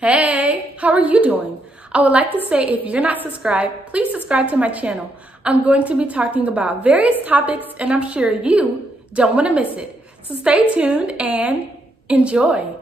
Hey, how are you doing? I would like to say if you're not subscribed, please subscribe to my channel. I'm going to be talking about various topics and I'm sure you don't want to miss it. So stay tuned and enjoy.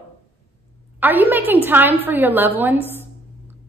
Are you making time for your loved ones?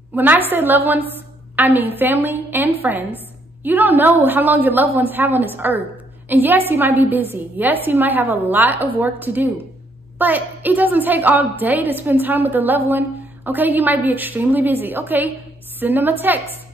When I say loved ones, I mean family and friends. You don't know how long your loved ones have on this earth. And yes, you might be busy. Yes, you might have a lot of work to do. But it doesn't take all day to spend time with a loved one. Okay, you might be extremely busy. Okay, send them a text.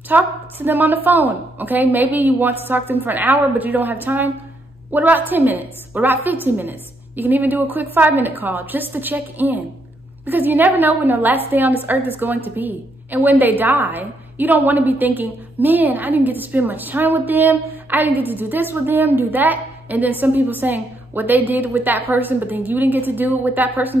Talk to them on the phone. Okay, maybe you want to talk to them for an hour, but you don't have time. What about 10 minutes? What about 15 minutes? You can even do a quick five minute call just to check in. Because you never know when the last day on this earth is going to be. And when they die, you don't want to be thinking, man, I didn't get to spend much time with them. I didn't get to do this with them, do that. And then some people saying, what they did with that person, but then you didn't get to do it with that person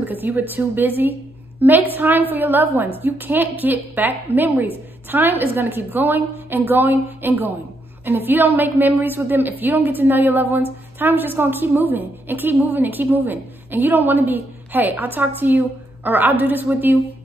because you were too busy. Make time for your loved ones. You can't get back memories. Time is going to keep going and going and going. And if you don't make memories with them, if you don't get to know your loved ones, time is just going to keep moving and keep moving and keep moving. And you don't want to be, hey, I'll talk to you or I'll do this with you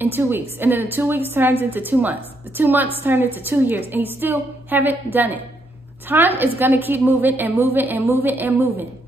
in two weeks. And then the two weeks turns into two months. The two months turn into two years and you still haven't done it. Time is going to keep moving and moving and moving and moving.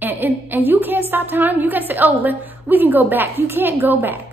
And, and, and you can't stop time. You can say, oh, let, we can go back. You can't go back.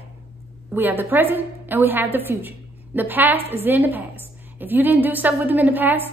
We have the present and we have the future. The past is in the past. If you didn't do stuff with them in the past,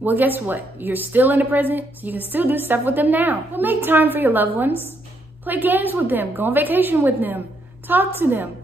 well, guess what? You're still in the present, so you can still do stuff with them now. But make time for your loved ones. Play games with them. Go on vacation with them. Talk to them.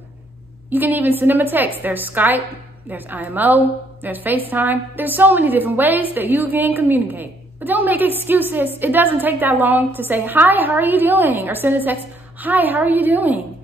You can even send them a text. There's Skype, there's IMO, there's FaceTime. There's so many different ways that you can communicate. But don't make excuses. It doesn't take that long to say, hi, how are you doing? Or send a text, hi, how are you doing?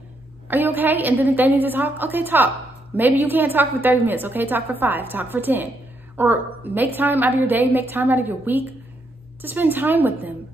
Are you okay? And then if they need to talk, okay, talk. Maybe you can't talk for 30 minutes. Okay, talk for five, talk for 10. Or make time out of your day, make time out of your week to spend time with them.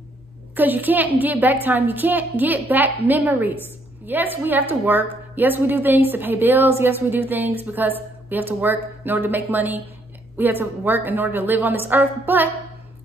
Because you can't get back time. You can't get back memories. Yes, we have to work. Yes, we do things to pay bills. Yes, we do things because we have to work in order to make money. We have to work in order to live on this earth. But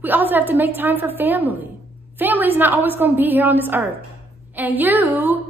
we also have to make time for family. Family is not always going to be here on this earth. And you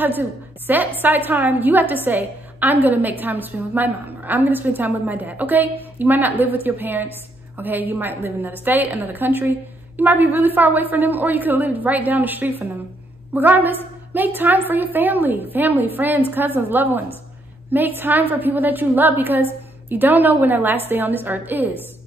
have to set aside time. You have to say, I'm to make time to spend with my mom or I'm to spend time with my dad. Okay. You might not live with your parents. Okay. You might live in another state, another country. You might be really far away from them or you could live right down the street from them. Regardless, make time for your family, family, friends, cousins, loved ones. Make time for people that you love because you don't know when their last day on this earth is.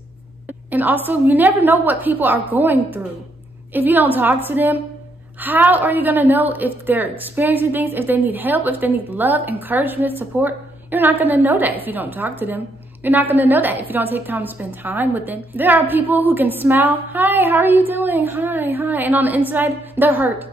And also, you never know what people are going through. If you don't talk to them, how are you to know if they're experiencing things, if they need help, if they need love, encouragement, support? You're not to know that if you don't talk to them. You're not to know that if you don't take time to spend time with them. There are people who can smile, hi, how are you doing? Hi, hi. And on the inside, they're hurt.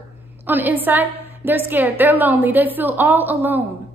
On the inside, they're scared, they're lonely, they feel all alone.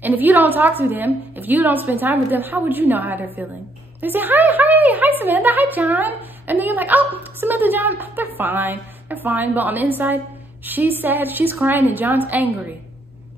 And if you don't talk to them, if you don't spend time with them, how would you know how they're feeling? They say, hi, hi, hi, Samantha, hi, John. And then you're like, oh, Samantha, John, they're fine. They're fine. But on the inside, she's sad, she's crying, and John's angry.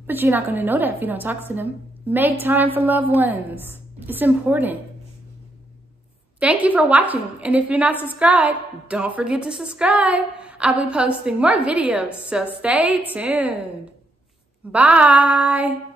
But you're not to know that if you don't talk to them. Make time for loved ones. It's important. Thank you for watching. And if you're not subscribed, don't forget to subscribe. I'll be posting more videos, so stay tuned. Bye.